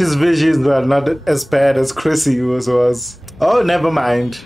his visions were not as bad as Chrissy was. was. Oh, never mind.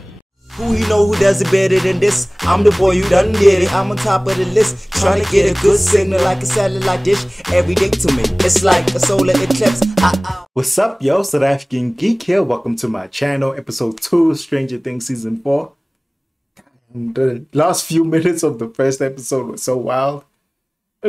Who you know who does it better than this? I'm the boy who done did it. I'm on top of the list, trying to get a good signal like a satellite dish every day to me. It's like a solar eclipse. I, I What's up, yo? South African Geek here. Welcome to my channel, episode two, Stranger Things season four. The last few minutes of the first episode was so wild.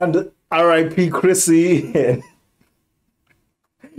and R.I.P. Chrissy, and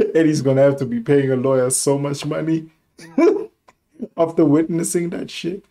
Eddie's gonna have to be paying a lawyer so much money after witnessing that shit.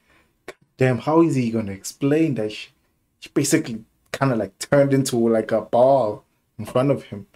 Damn, how is he gonna explain that shit? She basically kind of like turned into like a ball in front of him,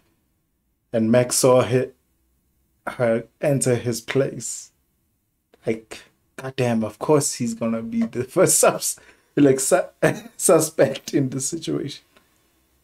and Max saw her enter his place. Like, goddamn, of course he's gonna be the first sus- like su- suspect in this situation.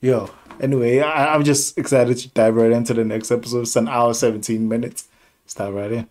Yo, anyway, I- I'm just excited to dive right into the next episode. It's an hour, 17 minutes. Start right in.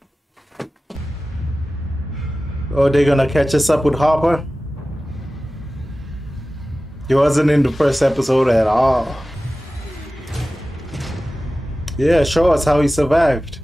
Oh, they're gonna catch us up with Hopper? He wasn't in the first episode at all. Yeah, show us how he survived.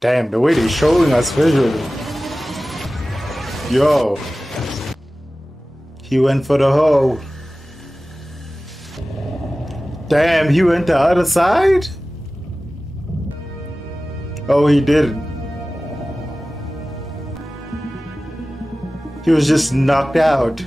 Damn, the way they're showing us visually. Yo. He went for the hole. Damn, he went the other side? Oh, he didn't. He was just knocked out.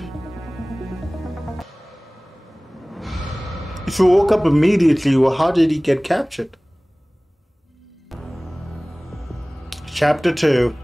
If he woke up immediately, well, how did he get captured? Chapter 2.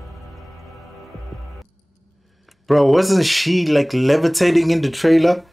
Bro, wasn't she like levitating in the trailer?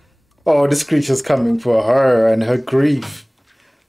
Oh, this creature's coming for her and her grief.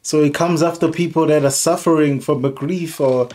So he comes after people that are suffering from a grief or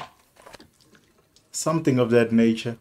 something of that nature.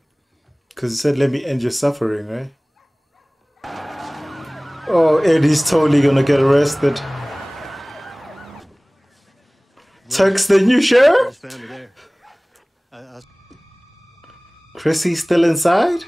Because he said, let me end your suffering, right? Oh, Eddie's totally gonna get arrested. Turk's the new sheriff? Found her there. I, I was Chrissy's still inside?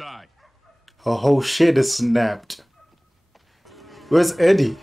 Inside. Her whole shit is snapped. Where's Eddie?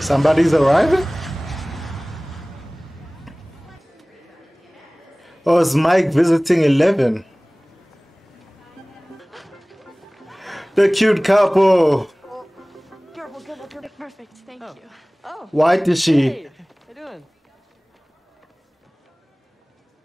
Somebody's arriving? Oh, it's Mike visiting Eleven. The cute couple. Oh, careful, careful, careful. Perfect, thank you. Oh. Why did she?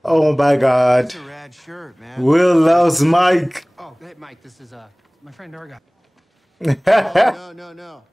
Oh my god. A rad shirt, man. Will loves Mike. Oh, hey, Mike, this is uh my friend Argyle. no, no, no.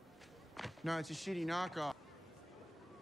No, it's a shitty knockoff.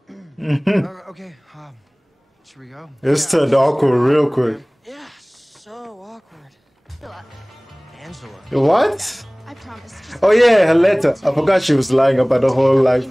Uh, okay, um, should we go? It's turned awkward real quick. Yeah, so awkward. Angela. What? I promise. Oh yeah, her letter. I forgot she was lying about the whole life.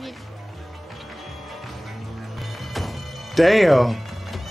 Damn.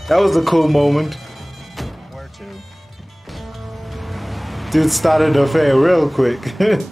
That was a cool moment. Where to? Dude started the affair real quick.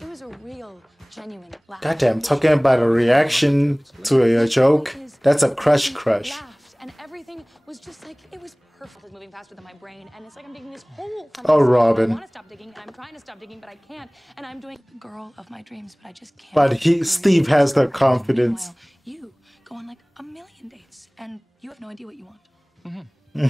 It was a real, genuine laugh. Goddamn, talking about a reaction to a, joke. That's a crush crush. And everything was just like it was perfect. Moving faster than my brain, and it's like I'm digging this hole. Oh. Robin. I want to stop digging, and I'm trying to stop digging, but I can't. And I'm doing the girl of my dreams, but I just can't. But he- Steve has the confidence. Meanwhile, You go on like a million dates, and you have no idea what you want. Mm-hmm.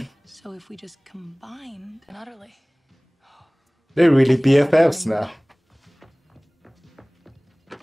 so if we just combined and utterly. They're really BFFs now.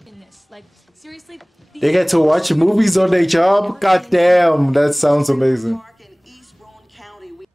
in this. Like seriously, They get to watch movies on their job? God damn, that sounds amazing. Park in East Roane County. We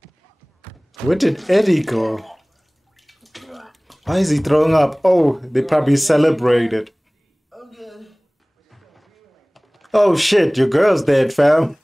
Where did Eddie go? Why is he throwing up? Oh, they probably celebrated. Oh shit, your girl's dead, fam.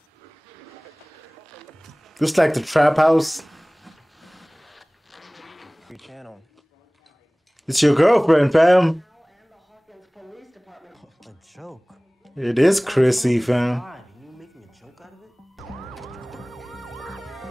Looks like the trap house. Your channel. It's your girlfriend, fam. A joke. It is Chrissy, fam. Why? Are you making a joke out of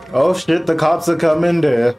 it? Oh shit, the cops are coming there.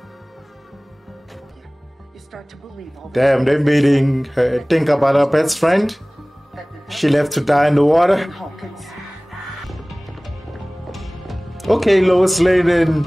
you start to believe all Damn, they're meeting her think about her best friend. She left to die in the water. Okay, Lois Lane and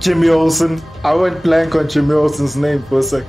Jimmy Olsen. I went blank on Jimmy Olsen's name for a sec.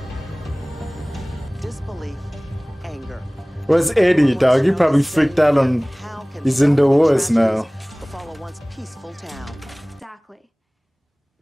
Disbelief, anger. Where's Eddie, dog? He probably freaked out on. He's in the so many wars now. tragedies Befall peaceful town. Exactly.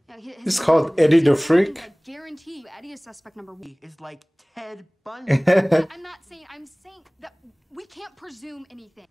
Yeah, It's called Eddie the. Freak? I guarantee you, Eddie is suspect number one. Is like Ted Bundy. I'm not saying. I'm saying that we can't presume anything.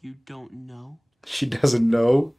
you don't know? She doesn't know.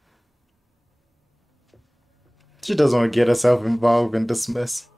She doesn't want to get herself involved in this mess.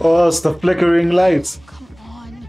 Oh, it's the flickering lights. Come on.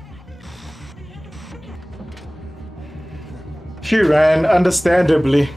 She ran, understandably.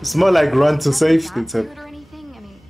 It's more like run to safety Not to or anything. I mean,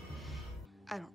I don't.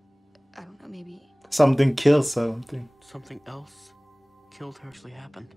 I don't know. Maybe. something kill something. Something else killed her actually happened.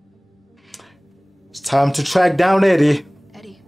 It's time to track down Eddie. Eddie.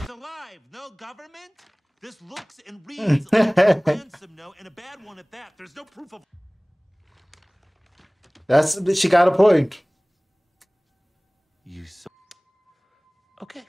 He's alive. No government. This looks and reads like a ransom note, and a bad one at that. There's no proof of. That's she got a point. You so. Okay.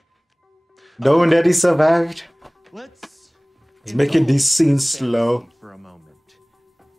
Knowing that he survived. Let's. He's making these scenes slow. For a moment.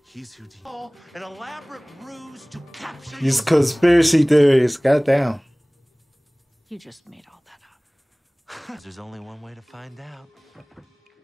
He's Houdini. An elaborate ruse to capture. These your- conspiracy theories. Goddamn. You just made all that up. There's only one way to find out.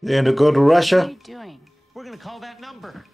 You gonna go to Russia. What are you doing? We're gonna call that number.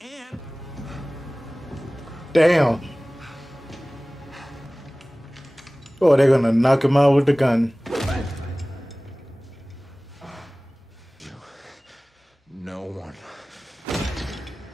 And Damn. Oh, they're gonna knock him out with the gun. No one.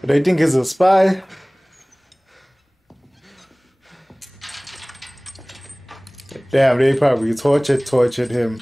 They think he's a spy. Damn, they probably tortured, tortured him.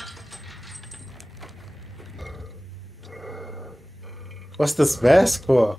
What's this mask for?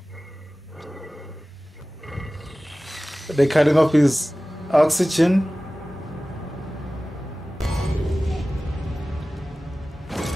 Are they cutting off his oxygen?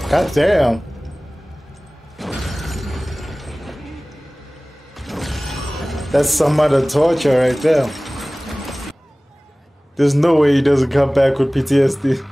God damn. That's some other torture right there. There's no way he doesn't come back with PTSD.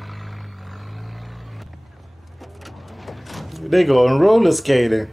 They go on roller skating.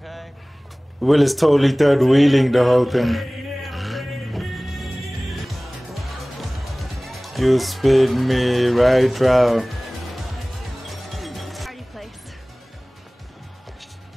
Okay. Will is totally third wheeling the whole thing. You spin me right round.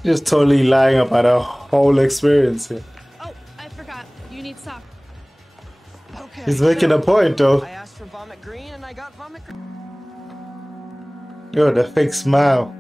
Just totally lying about the whole experience here. Oh, I forgot. You need socks. Okay. He's making a point though. I asked for vomit green and I got vomit green. Yo, the fake smile.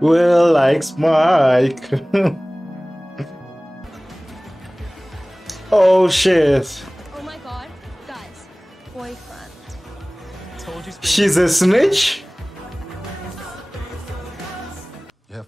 Will likes Mike. oh shit. Oh my god, guys, boyfriend. Told you. She's a snitch?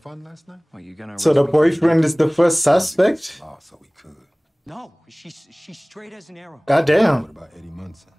Fun last night? Well, you gonna? So the boyfriend is the first suspect? Oh, so we could. No, she's she's straight as an arrow. God damn. What about Eddie Munson?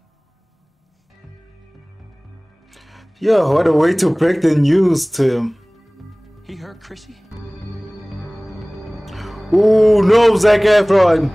Yo, what a way to break the news to him. He hurt Chrissy. Ooh, no, Zac Efron.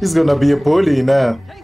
He's gonna be a bully now. Hey,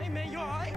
hey man, you alright?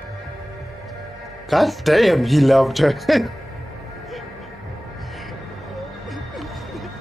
God damn, he loved her.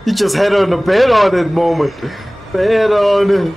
he just had her on the bed on that moment. Bed on it.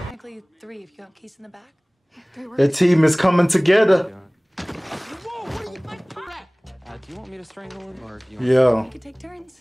Technically three if you got keys in the back. Three. The team is coming together. Uh, do you want me to strangle him or do you? Yo, We could take turns.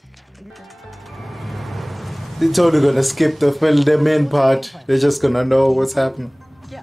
They're totally gonna skip the fill them in part. They're just gonna know what's happening. Yeah.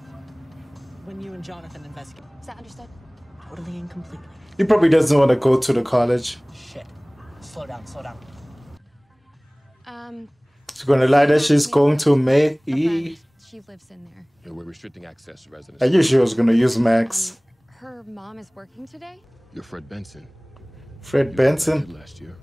When you and Jonathan investigate. Is that understood? Totally and completely. He probably doesn't want to go to the college. Shit. Slow down, slow down. Um, She's gonna lie that she's going to May. E. she lives in there. Yeah, we're restricting access to residents. I knew she was gonna use Max. Her mom is working today. You're Fred Benson. Fred You Benson. died last year.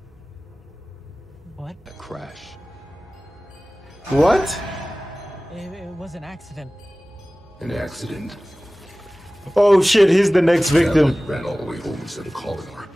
What? That crash. What? It, it was an accident. An accident. Oh shit, he's the next victim. ran all the way home instead of calling her.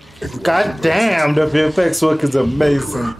God damn, the VFX work is amazing.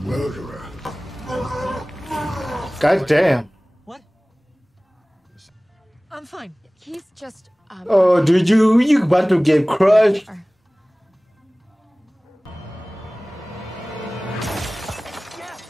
Murderer. God damn. What? I'm fine. He's just. Um, Oh, dude, you you about to get crushed.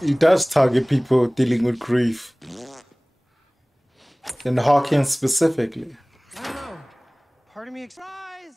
He does target people dealing with grief. And Hawkins specifically. I know. Part of me surprise.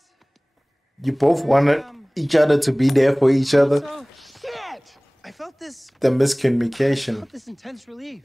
You both wanted each other to be there for each other. So shit. I felt this. The miscommunication. felt this intense relief.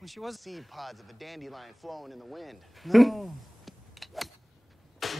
When she was seed pods of a dandelion flowing in the wind. No.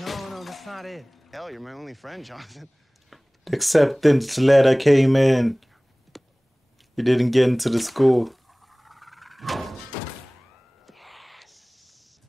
no, no, that's not it. Hell, you're my only friend, Jonathan. The acceptance letter came in. You didn't get into the school. Yes.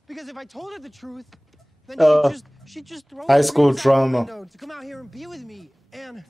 Because if I told her the truth, then Uh, she'd just she'd just throw high school dreams drama. to come out here and be with me. And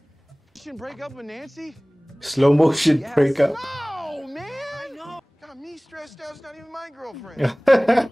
shouldn't break up with Nancy. Slow motion Yes. breakup. No, man. I know. Got me stressed out. It's not even my girlfriend.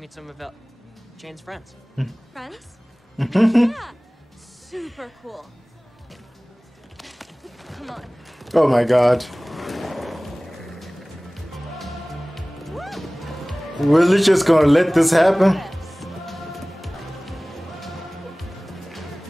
Meet some of Jane's friends. Hmm. friends? yeah. Super cool. Come on. Oh my god. Really just gonna let this happen?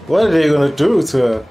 What are they gonna do to her?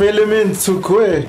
filling in too quick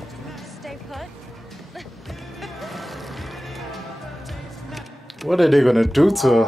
What are they gonna do to her?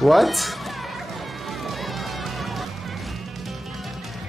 What?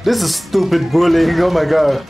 This is stupid bullying, oh my god.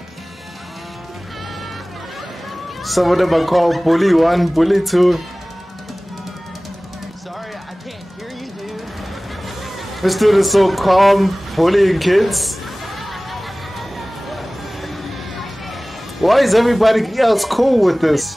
Some of them are called bully 1, bully 2. This dude is so calm, bullying kids. Why is everybody else cool with this?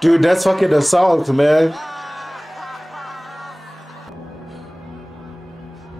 Dude, that's fucking assault, man.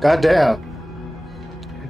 Goddamn.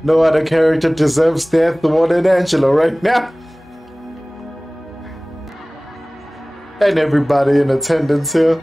No other character deserves death more than Angela right now. And everybody in attendance here.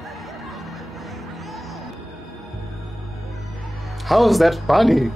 How is that funny?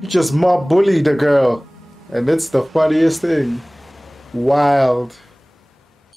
You just mob bullied a girl. And it's the funniest thing. Wild.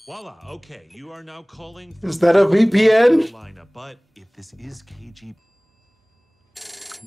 Voila. Okay, you are now calling. for Is that a VPN? Carolina, but if this is KG,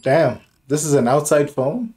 Damn. This is an outside phone?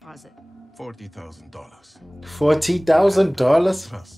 Deposit. $40,000. $40,000?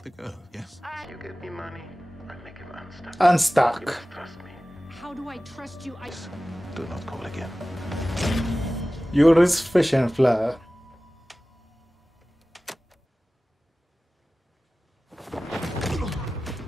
Trust. For the girl, yes? You give me money, I make him unstuck. Unstuck. Trust me. How do I trust you? I. Do not call again. Yuri's fishing fly.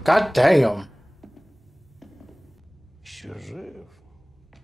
God damn. Еще жив.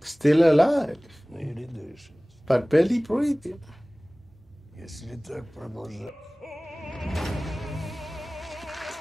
Still alive. Или дышит. But barely breathing. Если так продолжать.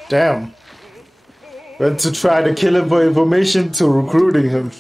Damn. Went to try to kill him for information to recruiting him.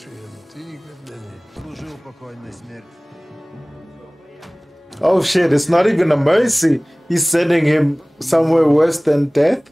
Oh shit, it's not even a mercy. He's sending him somewhere worse than death.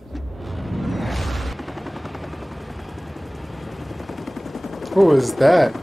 Who is that?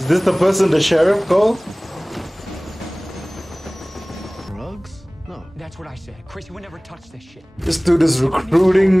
Is this the person the sheriff called? That's what I said. Chrissy would never touch this shit. This dude is recruiting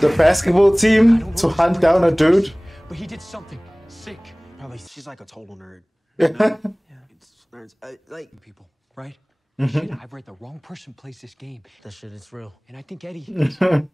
the basketball team to hunt down a dude. But he did something sick. Probably she's like a total nerd. Yeah. It's nerds. Uh, like People, right? Mhm. Shit, I've read the wrong person plays this game. that shit is real. And I think Eddie,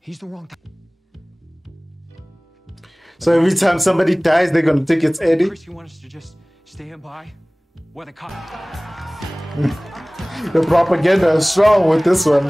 he's the wrong. so every time somebody dies, they're gonna think it's Eddie. Chris, you want us to just stand by? Where the cop? The propaganda is strong with this one.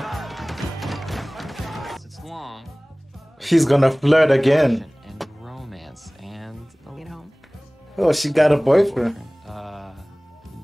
It's long. She's gonna flirt again. And romance and. Get home. Oh, she got a boyfriend. Uh,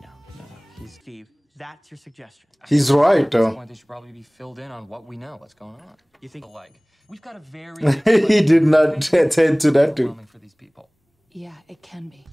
no, no, he's Steve, that's your suggestion. He's right At this though. point, they should probably be filled in on what we know, what's going on. You think like we've got a very he did not attend to that dude. for these people. Yeah, it can be.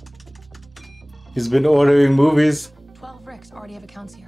He's been ordering movies. 12 Ricks already have accounts here.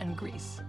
And Greece.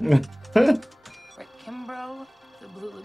No. Right, Kimbrough, the Blue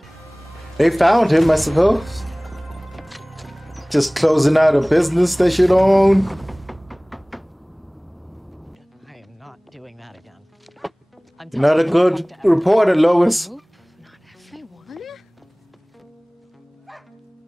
They found him, I suppose. Just closing out a business they should own. I am not doing that again. I'm Not a good fuck to everyone. reporter, Lois. Everyone?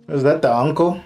Is that the uncle?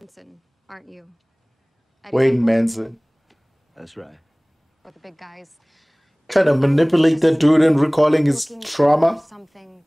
Munson, aren't you? Wayne Munson. That's right. Or the big guys. Trying to manipulate that dude and recalling his trauma. Something,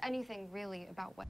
anything really about what.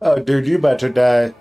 Oh, dude, you about to die.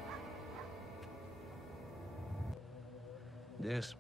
This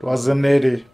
Wasn't it?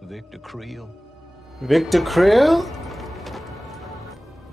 Victor Creel. Victor Creel?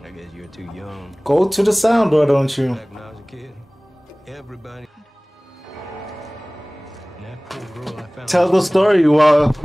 I guess you're too young. Go to the sound, why don't you? Back when I was a kid, everybody. Tell the story while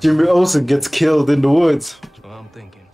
Jimmy Olsen gets killed in the woods. I'm thinking.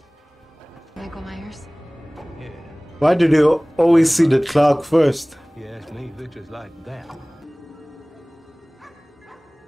Michael Myers? Yeah. Why do they always see the clock first? You ask me, Victor's like that.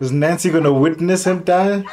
Is Nancy gonna witness him die?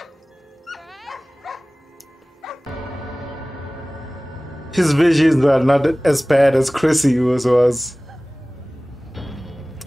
His visions are not as bad as Chrissy was. was.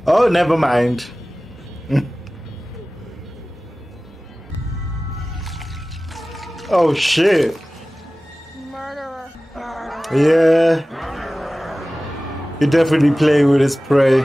Oh, never mind. Oh shit. Murderer. Yeah. He definitely playing with his prey.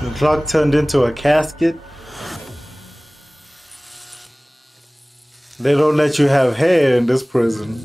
The clock turned into a casket. They don't let you have hair in this prison.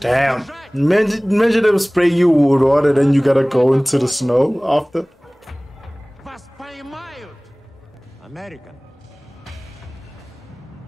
Damn. Imagine, imagine them spray you with water, then you gotta go into the snow after.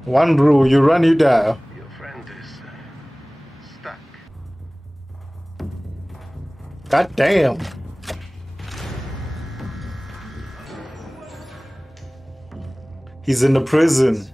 One rule, you run, you die. Your friend is uh, stuck. God damn. He's in the prison.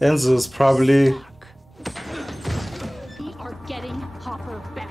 Enzo's probably. We are getting Hopper back.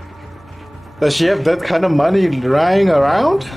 Does she have that kind of money lying around?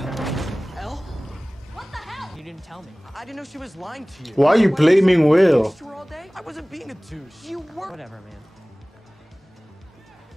Was lying to you. Why are you blaming Will? To her all day? I wasn't being a douche. You were. Whatever, man.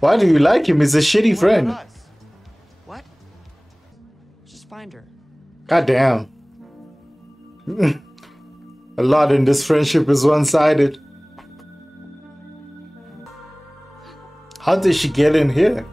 Why do you like him? He's a shitty What friend. What? Just find her. God damn. a lot in this friendship is one sided. How did she get in here?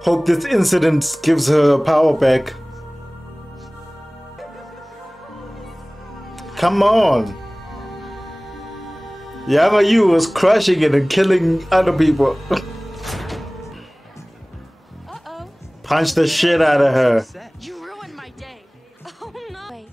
Hope this incident gives her power back. Come on. Yama Yu was crushing it and killing other people. Uh-oh. Punch the shit out of her. You ruined my day. Oh no. Wait,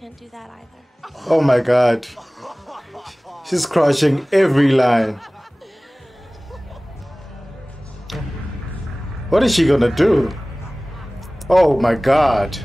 can't do that either. Oh my god. She's crushing every line. What is she gonna do? Oh my god.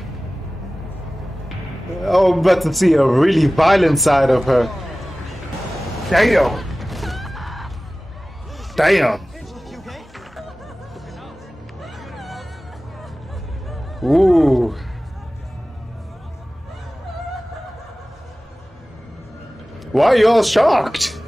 Oh, I'm about to see a really violent side of her. Damn. Damn. Ooh. Why are you all shocked?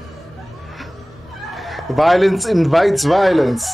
Violence invites violence.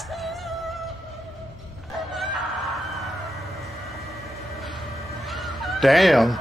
Damn.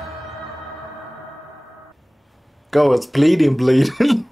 Go, it's bleeding, bleeding.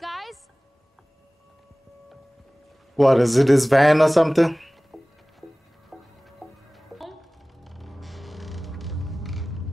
Guys? what is it, his van or something?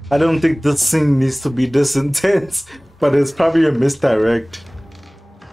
I don't think this scene needs to be this intense, but it's probably a misdirect.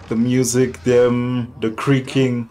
The music, them, the creaking.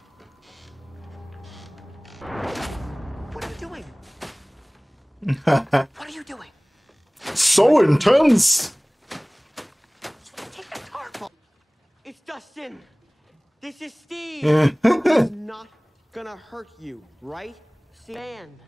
What are you doing? So intense! Take the tarp. It's Dustin. This is Steve. He's not gonna hurt you, right? Stand.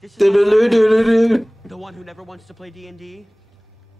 This is the one who never wants to play D&D.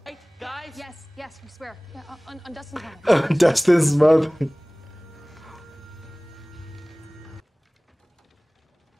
Hey, guys. Yes, yes, we swear. Yeah, on, on Dustin's mom. Dustin's mother.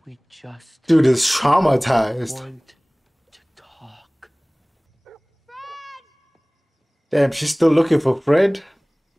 We just Dude is traumatized. to talk. Damn, she's still looking for Fred.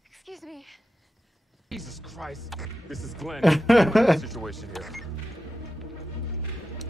Excuse me. Jesus Christ. This is Glenn. What's the situation here?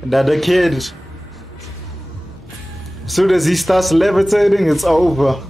Another kid. As soon as he starts levitating, it's over.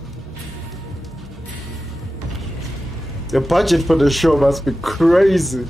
The budget for the show must be crazy.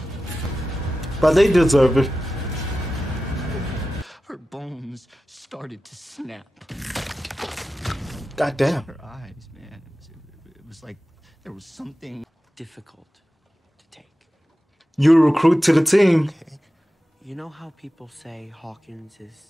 But they deserve it. Started to snap. God damn. Her eyes, man. It was, it, it was like there was something Difficult to take. You recruit to the team. You know how people say Hawkins is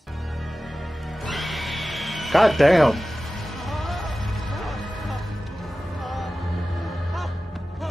God damn.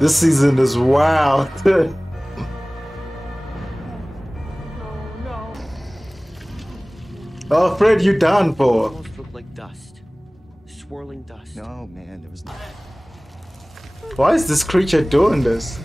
This season is wild. oh, Fred, you done for. almost looked like dust. Swirling dust. No, man, there was no. Why is this creature doing this?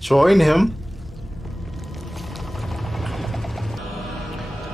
Join him.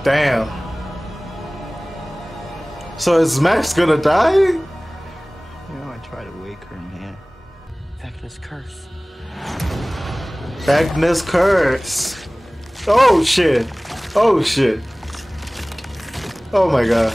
Damn. So is Max gonna die? You know, I try to wake her, man. Vecna's curse. Magnus curse. Oh shit. Oh shit. Oh my god.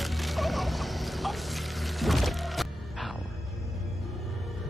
Power.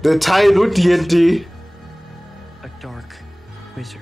They're tied with A dark wizard.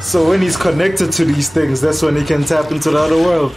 So when he's connected to these things, that's when he can tap into the other world.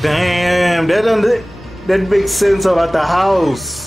Damn, that that makes sense about the house.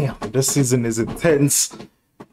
Damn, this season is intense.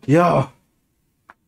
Yo,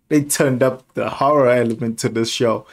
they turned up the horror element to this show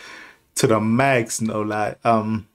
to the max. No lie. Um,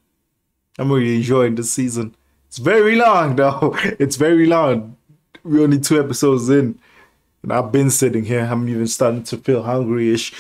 I'm really enjoying this season. It's very long though. It's very long. We're only two episodes in. And I've been sitting here. I'm even starting to feel hungry-ish.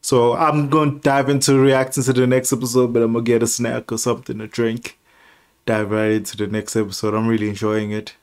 So I'm going to dive into reacting to the next episode, but I'm to get a snack or something to drink. Dive right into the next episode. I'm really enjoying it.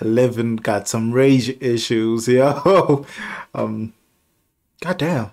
11 got some rage issues, yo. um, goddamn.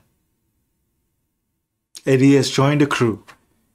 Eddie has joined the crew.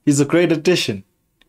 He's a great addition.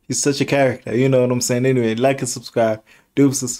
He's such a character. You know what I'm saying? Anyway, like and subscribe. Deuces.